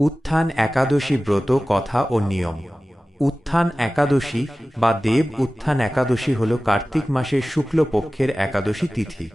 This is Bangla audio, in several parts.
উত্থান একাদশী ব্রত কথা ও নিয়ম। উত্থান একাদশী বা দেব উত্থান একাদশী হল কার্তিক মাসের শুক্লপক্ষের একাদশী তিথি।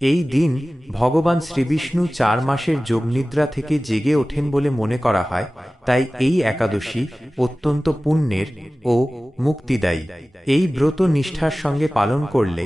এই দিন ভগবান শ্রীবিষ্ণু চার মাসের যোগনিদ্রা থেকে জেগে ওঠেন বলে মনে করা হয়, তাই এই একাদশী অত্যন্ত পুণ্যের ও মুক্তিদায়ী। এই ব্রত নিষ্ঠার সঙ্গে পালন করলে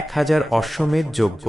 এক হাজার অশ্বমেধ যজ্ঞ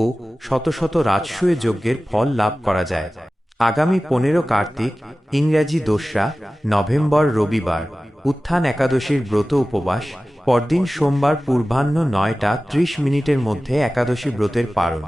ও শত শত রাজসূয় যজ্ঞের ফল লাভ করা যায়। আগামী পনেরো কার্তিক, ইংরাজি দোসরা, নভেম্বর রবিবার, উত্থান একাদশীর ব্রত উপবাস, পরদিন সোমবার পূর্বাহ্ন নয়টা ত্রিশ মিনিটের মধ্যে একাদশী ব্রতের পালন।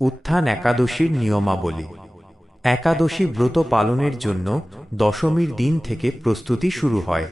উত্থান একাদশীর নিয়মাবলী। একাদশী ব্রত পালনের জন্য দশমীর দিন থেকে প্রস্তুতি শুরু হয়।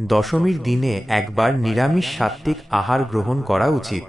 দশমীর দিনে একবার নিরামিষ সাত্ত্বিক আহার গ্রহণ করা উচিত।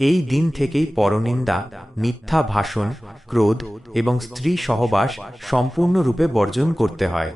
এই দিন থেকেই পরনিন্দা, মিথ্যা ভাষণ, ক্রোধ এবং স্ত্রী সহবাস সম্পূর্ণরূপে বর্জন করতে হয়।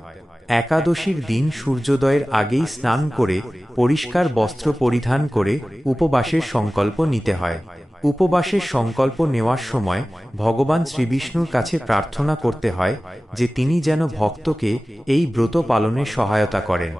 একাদশীর দিন সূর্যোদয়ের আগেই স্নান করে পরিষ্কার বস্ত্র পরিধান করে উপবাসের সংকল্প নিতে হয়। উপবাসের সংকল্প নেওয়ার সময় ভগবান শ্রীবিষ্ণুর কাছে প্রার্থনা করতে হয় যে তিনি যেন ভক্তকে এই ব্রত পালনে সহায়তা করেন।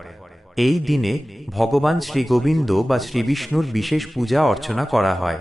এই দিনে ভগবান শ্রীগোবিন্দ বা শ্রীবিষ্ণুর বিশেষ পূজা অর্চনা করা হয়।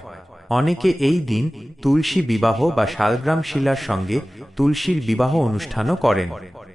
অনেকে এই দিন তুলসী বিবাহ বা শালগ্রাম শিলার সঙ্গে তুলসীর বিবাহ অনুষ্ঠানও করেন।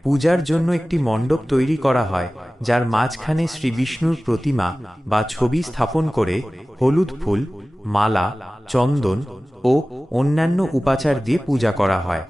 পূজার জন্য একটি মণ্ডপ তৈরি করা হয়, যার মাঝখানে শ্রীবিষ্ণুর প্রতিমা বা ছবি স্থাপন করে হলুদ ফুল, মালা, চন্দন ও অন্যান্য উপাচার দিয়ে পূজা করা হয়।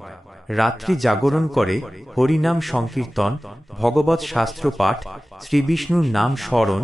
রাত্রি জাগরণ করে হরিনাম সংকীর্তন, ভগবত শাস্ত্র পাঠ শ্রীবিষ্ণুর নাম স্মরণ,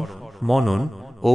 মনন ও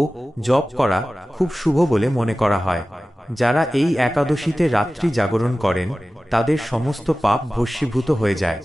জপ করা খুব শুভ বলে মনে করা হয়। যারা এই একাদশীতে রাত্রি জাগরণ করেন, তাদের সমস্ত পাপ ভস্মীভূত হয়ে যায়।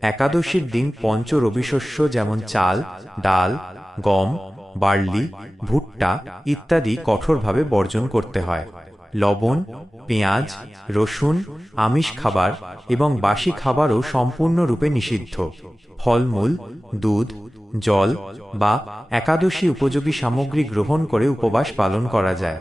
একাদশীর দিন পঞ্চ রবিশস্য যেমন চাল, ডাল, গম, বার্লি, ভুট্টা ইত্যাদি কঠোরভাবে বর্জন করতে হয়। লবণ, পেঁয়াজ, রসুন, আমিষ খাবার এবং বাসি খাবারও সম্পূর্ণরূপে নিষিদ্ধ। ফলমূল, দুধ, জল বা একাদশী উপযোগী সামগ্রী গ্রহণ করে উপবাস পালন করা যায়।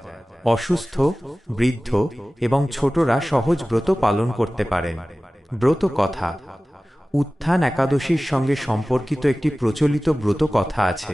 অসুস্থ, বৃদ্ধ এবং ছোটরা সহজ ব্রত পালন করতে পারেন। ব্রত কথা। উত্থান একাদশীর সঙ্গে সম্পর্কিত একটি প্রচলিত ব্রত কথা আছে।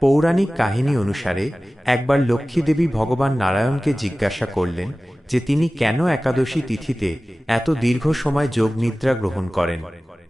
পৌরাণিক কাহিনী অনুসারে একবার লক্ষ্মী দেবী ভগবান নারায়ণকে জিজ্ঞাসা করলেন যে তিনি কেন একাদশী তিথিতে এত দীর্ঘ সময় যোগ নিদ্রা গ্রহণ করেন।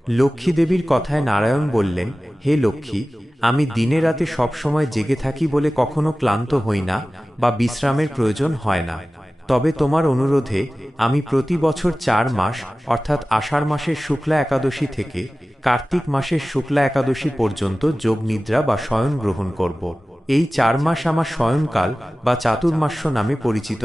লক্ষ্মী দেবীর কথায় নারায়ণ বললেন, হে লক্ষ্মী, আমি দিনে রাতে সবসময় জেগে থাকি বলে কখনো ক্লান্ত হই না বা বিশ্রামের প্রয়োজন হয় না। তবে তোমার অনুরোধে আমি প্রতি বছর চার মাস, অর্থাৎ আষাঢ় মাসের শুক্লা একাদশী থেকে কার্তিক মাসের শুক্লা একাদশী পর্যন্ত যোগ নিদ্রা বা শয়ন গ্রহণ করব। এই চার মাস আমার স্বয়ংকাল বা চাতুর্মাস্য নামে পরিচিত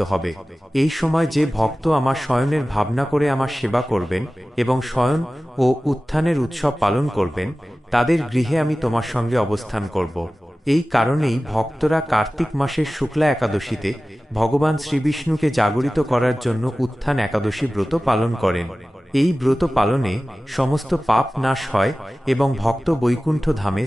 হবে। এই সময় যে ভক্ত আমার শয়নের ভাবনা করে আমার সেবা করবেন এবং স্বয়ন ও উত্থানের উৎসব পালন করবেন, তাদের গৃহে আমি তোমার সঙ্গে অবস্থান করব। এই কারণেই ভক্তরা কার্তিক মাসের শুক্লা একাদশীতে ভগবান শ্রীবিষ্ণুকে জাগরিত করার জন্য উত্থান একাদশী ব্রত পালন করেন। এই ব্রত পালনে সমস্ত পাপ নাশ হয় এবং ভক্ত বৈকুণ্ঠ ধামে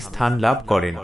স্থান লাভ করেন।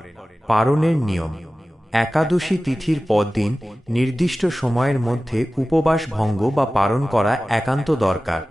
পারণের নিয়ম। একাদশী তিথির পরদিন নির্দিষ্ট সময়ের মধ্যে উপবাস ভঙ্গ বা পালন করা একান্ত দরকার।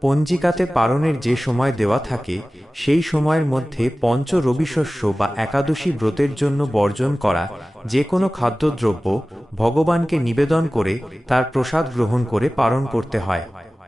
পঞ্জিকাতে পালনের যে সময় দেওয়া থাকে, সেই সময়ের মধ্যে পঞ্চ রবিশস্য বা একাদশী ব্রতের জন্য বর্জন করা যে কোনো খাদ্যদ্রব্য ভগবানকে নিবেদন করে তার প্রসাদ গ্রহণ করে পালন করতে হয়।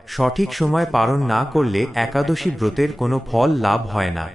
সঠিক সময় পালন না করলে একাদশী ব্রতের কোনো ফল লাভ হয় না।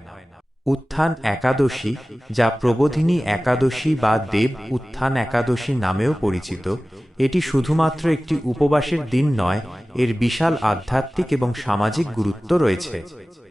উত্থান একাদশী, যা প্রবোধিনী একাদশী বা দেব উত্থান একাদশী নামেও পরিচিত, এটি শুধুমাত্র একটি উপবাসের দিন নয়, এর বিশাল আধ্যাত্মিক এবং সামাজিক গুরুত্ব রয়েছে।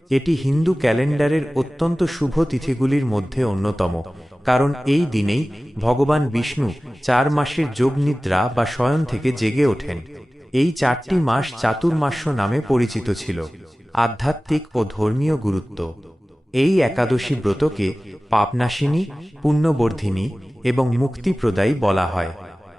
এটি হিন্দু ক্যালেন্ডারের অত্যন্ত শুভ তিথিগুলির মধ্যে অন্যতম, কারণ এই দিনেই ভগবান বিষ্ণু চার মাসের যোগ নিদ্রা বা শয়ন থেকে জেগে ওঠেন। এই চারটি মাস চাতুর্মাস্য নামে পরিচিত ছিল। আধ্যাত্মিক ও ধর্মীয় গুরুত্ব এই একাদশী ব্রতকে পাপনাশিনী, পুণ্যবর্ধিনী এবং মুক্তিপ্রদায়ী বলা হয়।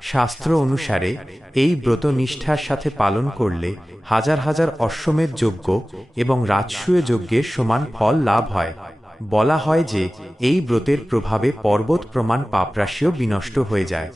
শাস্ত্র অনুসারে এই ব্রত নিষ্ঠার সাথে পালন করলে হাজার হাজার অশ্বমেধ যজ্ঞ এবং রাজসূয় যজ্ঞের সমান ফল লাভ হয়। বলা হয় যে এই ব্রতের প্রভাবে পর্বত প্রমাণ পাপরাশিও বিনষ্ট হয়ে যায়।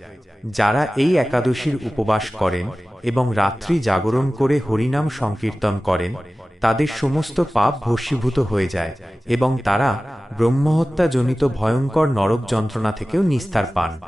যারা এই একাদশীর উপবাস করেন এবং রাত্রি জাগরণ করে হরিনাম সংকীর্তন করেন, তাদের সমস্ত পাপ ভস্মীভূত হয়ে যায় এবং তারা ব্রহ্মহত্যাজনিত ভয়ঙ্কর নরক যন্ত্রণা থেকেও নিস্তার পান।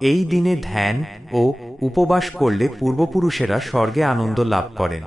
এই দিনে ধ্যান ও উপবাস করলে পূর্বপুরুষেরা স্বর্গে আনন্দ লাভ করেন।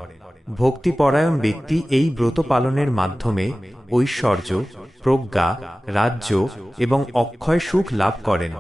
ভক্তিপরায়ণ ব্যক্তি এই ব্রত পালনের মাধ্যমে ঐশ্বর্য, প্রজ্ঞা, রাজ্য এবং অক্ষয় সুখ লাভ করেন।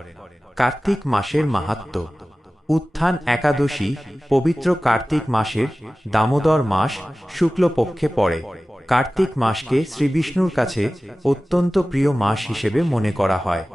কার্তিক মাসের মাহাত্ম। উত্থান একাদশী, পবিত্র কার্তিক মাসের দামোদর মাস শুক্লপক্ষে পড়ে। কার্তিক মাসকে শ্রীবিষ্ণুর কাছে অত্যন্ত প্রিয় মাস হিসেবে মনে করা হয়।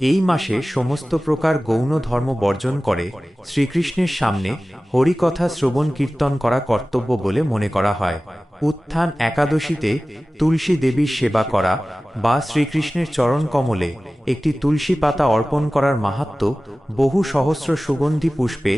এই মাসে সমস্ত প্রকার গৌণ ধর্ম বর্জন করে শ্রীকৃষ্ণের সামনে হরিকথা শ্রবণ কীর্তন করা কর্তব্য বলে মনে করা হয়। উত্থান একাদশীতে তুলসী দেবীর সেবা করা বা শ্রীকৃষ্ণের চরণ কমলে একটি তুলসী পাতা অর্পণ করার মাহাত্ম বহু সহস্র সুগন্ধি পুষ্পে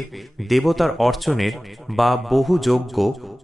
দেবতার অর্চনের বা বহু যজ্ঞ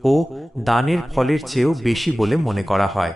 ও দানের ফলের চেয়েও বেশি বলে মনে করা হয়।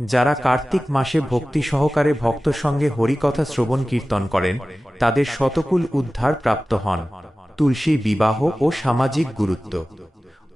যারা কার্তিক মাসে ভক্তি সহকারে ভক্ত সঙ্গে হরিকথা শ্রবণ কীর্তন করেন, তাদের শতকুল উদ্ধার প্রাপ্ত হন, তুলসী বিবাহ ও সামাজিক গুরুত্ব।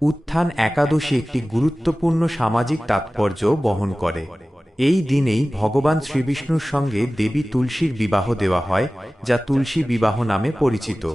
উত্থান একাদশী একটি গুরুত্বপূর্ণ সামাজিক তাৎপর্য বহন করে। এই দিনেই ভগবান শ্রীবিষ্ণুর সঙ্গে দেবী তুলসীর বিবাহ দেওয়া হয়, যা তুলসী বিবাহ নামে পরিচিত।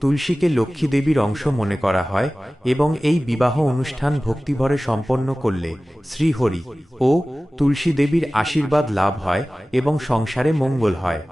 তুলসীকে লক্ষ্মী দেবীর অংশ মনে করা হয় এবং এই বিবাহ অনুষ্ঠান ভক্তিভরে সম্পন্ন করলে শ্রীহরি ও তুলসী দেবীর আশীর্বাদ লাভ হয় এবং সংসারে মঙ্গল হয়।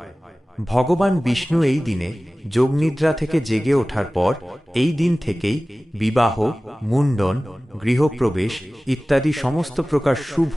ভগবান বিষ্ণু এই দিনে যোগনিদ্রা থেকে জেগে ওঠার পর এই দিন থেকেই বিবাহ মুন্ডন গৃহপ্রবেশ ইত্যাদি সমস্ত প্রকার শুভ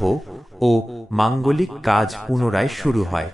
ও মাঙ্গলিক কাজ পুনরায় শুরু হয়।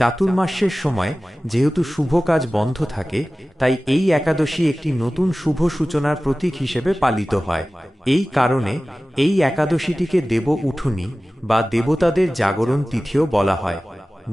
চাতুর্মাস্যের সময় যেহেতু শুভ কাজ বন্ধ থাকে, তাই এই একাদশী একটি নতুন শুভ সূচনার প্রতীক হিসেবে পালিত হয়। এই কারণে এই একাদশীটিকে দেব উঠুনি বা দেবতাদের জাগরণ তিথিও বলা হয়।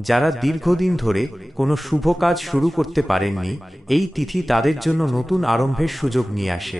যারা দীর্ঘদিন ধরে কোনো শুভ কাজ শুরু করতে পারেননি, এই তিথি তাদের জন্য নতুন আরম্ভের সুযোগ নিয়ে আসে।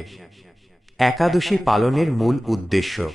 একাদশী পালনের মূল উদ্দেশ্য।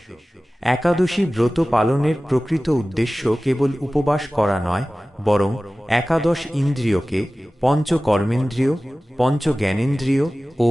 একাদশী ব্রত পালনের প্রকৃত উদ্দেশ্য কেবল উপবাস করা নয়, বরং একাদশ ইন্দ্রিয়কে পঞ্চ কর্মেন্দ্রিয় পঞ্চ জ্ঞানেন্দ্রিয় ও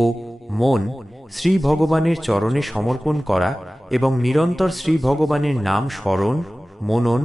মন শ্রী ভগবানের চরণে সমর্পণ করা এবং নিরন্তর শ্রী ভগবানের নাম স্মরণ, মনন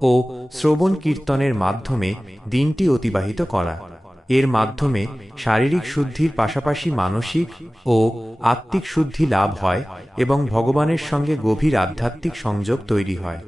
ও শ্রবণ কীর্তনের মাধ্যমে দিনটি অতিবাহিত করা। এর মাধ্যমে শারীরিক শুদ্ধির পাশাপাশি মানসিক ও আত্মিক শুদ্ধি লাভ হয় এবং ভগবানের সঙ্গে গভীর আধ্যাত্মিক সংযোগ তৈরি হয়।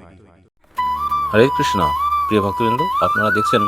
হরে কৃষ্ণ। প্রিয় ভক্তবৃন্দ, আপনারা দেখছেন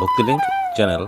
ভক্তিলিঙ্ক চ্যানেল।